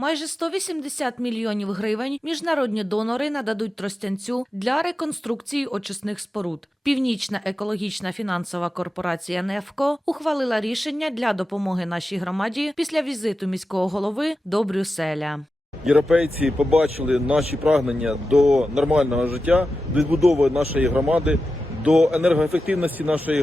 Майже 180 мільйонів гривень міжнародні донори нададуть Тростянцю для реконструкції очисних споруд. Північна екологічна фінансова корпорація «Нефко» ухвалила рішення для допомоги нашій громаді після візиту міського голови до Брюсселя. Європейці побачили наші прагнення до нормального життя, до відбудови нашої громади, до енергоефективності нашої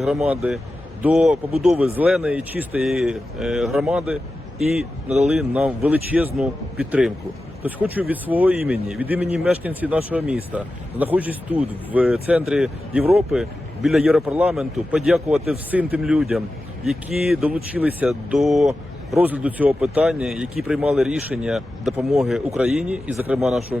громади, до побудови зеленої, чистої е, громади і надали нам величезну підтримку. Тож хочу від свого імені, від імені мешканців нашого міста, знаходячись тут, в центрі Європи, біля Європарламенту, подякувати всім тим людям, які долучилися до розгляду цього питання, які приймали рішення допомоги Україні і, зокрема, нашому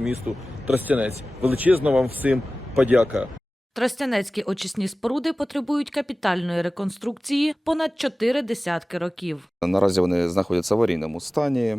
місту Тростянець. Величезна вам всім подяка. Тростянецькі очисні споруди потребують капітальної реконструкції понад чотири десятки років. Наразі вони знаходяться в аварійному стані.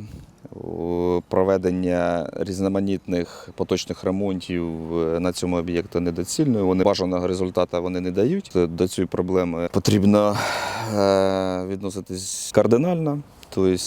Проведення різноманітних поточних ремонтів е, на цьому об'єкту недоцільно. Вони бажаного результату вони не дають. До цієї проблеми потрібно е, відноситись кардинально. Тобто е,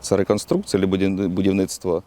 це реконструкція будівництво е,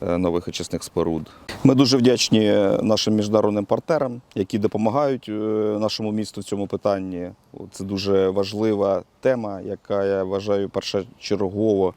нових очисних споруд. Ми дуже вдячні нашим міжнародним партнерам, які допомагають е, нашому місту в цьому питанні. Це дуже важлива тема, яка я вважаю першочергово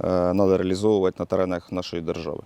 е, треба реалізовувати на теренах нашої держави.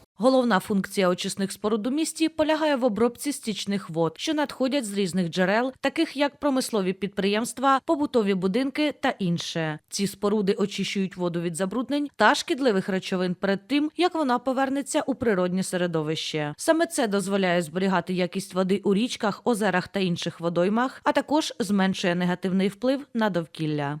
Головна функція очисних споруд у місті полягає в обробці стічних вод, що надходять з різних джерел, таких як промислові підприємства, побутові будинки та інше. Ці споруди очищують воду від забруднень та шкідливих речовин перед тим, як вона повернеться у природнє середовище. Саме це дозволяє зберігати якість води у річках, озерах та інших водоймах, а також зменшує негативний вплив на довкілля.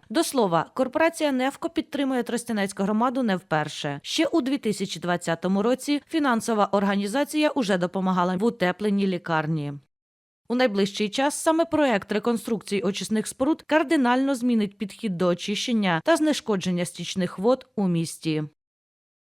До слова, корпорація «Нефко» підтримує Тростянецьку громаду не вперше. Ще у 2020 році фінансова організація уже допомагала в утепленні лікарні. У найближчий час саме проект реконструкції очисних споруд кардинально змінить підхід до очищення та знешкодження стічних вод у місті.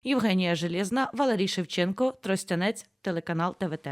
Євгенія Железна, Валерій Шевченко, Тростянець, телеканал ТВТ.